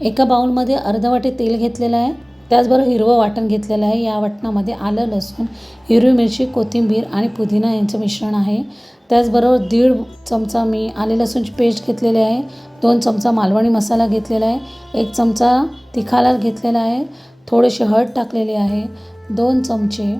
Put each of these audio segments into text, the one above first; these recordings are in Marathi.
एका बाउलमध्ये अर्धवाटे तेल घेतलेलं आहे. त्याचबरोबर हिरवं वाटण घेतलेलं आहे. या वाटणामध्ये आलं लसूण हिरवी मिरची कोथिंबीर आणि पुदिना यांचं मिश्रण आहे. त्याचबरोबर दीड चमचा मी आले लसूणची पेस्ट घेतलेली आहे. दोन चमचा मालवणी मसाला घेतलेला आहे. एक चमचा तिखालाल घेतलेला आहे. थोडीशी हळद टाकलेली आहे. दोन चमचे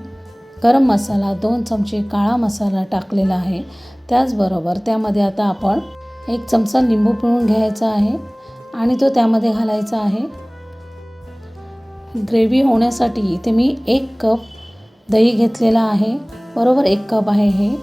गरम मसाला दोन चमचे काळा मसाला टाकलेला आहे. त्याचबरोबर त्यामध्ये आता आपण एक चमचा लिंबू पिळून घ्यायचा आहे. आणि तो त्यामध्ये घालायचा आहे. ग्रेव्ही होण्यासाठी इथे मी एक कप दही घेतलेला आहे. बरोबर एक कप आहे हे.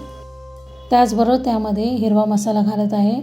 त्याचबरोबर त्यामध्ये हिरवा मसाला घालत आहे.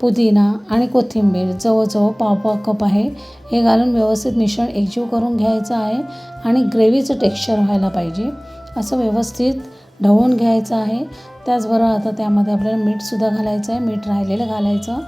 पुदिना आणि कोथिंबीर जवळजवळ पाव पाव कप आहे. हे घालून व्यवस्थित मिश्रण एकजीव करून घ्यायचं आहे आणि ग्रेव्हीचं टेक्स्चर व्हायला पाहिजे. असं व्यवस्थित ढवळून घ्यायचं आहे. त्याचबरोबर आता त्यामध्ये आपल्याला मीठसुद्धा घालायचं आहे. मीठ राहिलेलं घालायचं.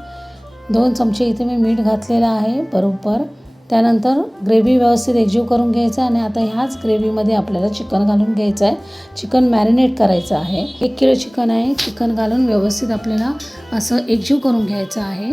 दोन चमचे इथे मी मीठ घातलेलं आहे बरोबर. त्यानंतर ग्रेव्ही व्यवस्थित एकजीव करून घ्यायचं आणि आता ह्याच ग्रेव्हीमध्ये आपल्याला चिकन घालून घ्यायचं आहे. चिकन मॅरिनेट करायचं आहे. एक किलो चिकन आहे. चिकन घालून व्यवस्थित आपल्याला असं एकजीव करून घ्यायचं आहे.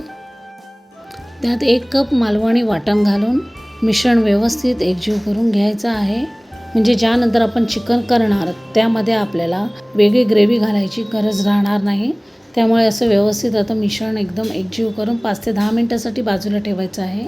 त्यात एक कप मालवणी वाटण घालून मिश्रण व्यवस्थित एकजीव करून घ्यायचं आहे. म्हणजे ज्यानंतर आपण चिकन करणार त्यामध्ये आपल्याला वेगळी ग्रेव्ही घालायची गरज राहणार नाही. त्यामुळे असं व्यवस्थित आता मिश्रण एकदम एकजीव करून पाच ते दहा मिनटासाठी बाजूला ठेवायचं आहे.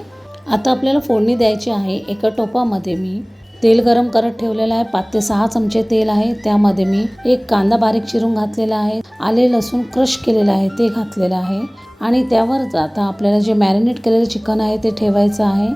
आता आपल्याला फोडणी द्यायची आहे. एका टोपामध्ये मी तेल गरम करत ठेवलेलं आहे. पाच ते सहा चमचे तेल आहे. त्यामध्ये मी एक कांदा बारीक चिरून घातलेला आहे. आले लसूण क्रश केलेलं आहे. ते घातलेलं आहे. आणि त्यावर आता आपल्याला जे मॅरिनेट केलेलं चिकन आहे ते ठेवायचं आहे.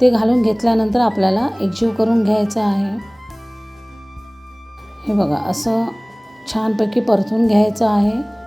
ते घालून घेतल्यानंतर आपल्याला एकजीव करून घ्यायचं आहे. हे बघा असं छानपैकी परतून घ्यायचं आहे.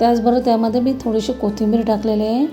त्याचबरोबर त्यामध्ये मी थोडीशी कोथिंबीर टाकलेली आहे.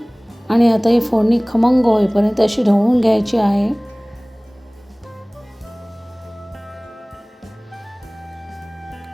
आणि आता ही फोडणी खमंग होईपर्यंत अशी ढवळून घ्यायची आहे.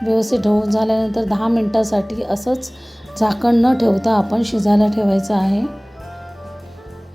व्यवस्थित ढवळून झाल्यानंतर दहा मिनटासाठी असंच झाकण न ठेवता आपण शिजायला ठेवायचं आहे.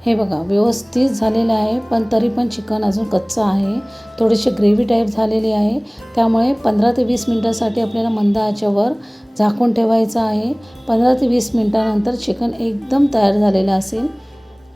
हे बघा व्यवस्थित झालेलं आहे पण तरी पण चिकन अजून कच्चं आहे. थोडीशी ग्रेव्ही टाईप झालेली आहे. त्यामुळे पंधरा ते वीस मिनटासाठी आपल्याला मंद आच्यावर झाकून ठेवायचं आहे. पंधरा ते वीस मिनटानंतर चिकन एकदम तयार झालेलं असेल.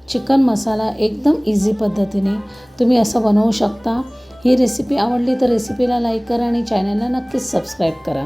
चिकन मसाला एकदम इझी पद्धतीने तुम्ही असं बनवू शकता. ही रेसिपी आवडली तर रेसिपीला लाईक करा आणि चॅनलला नक्कीच सबस्क्राईब करा.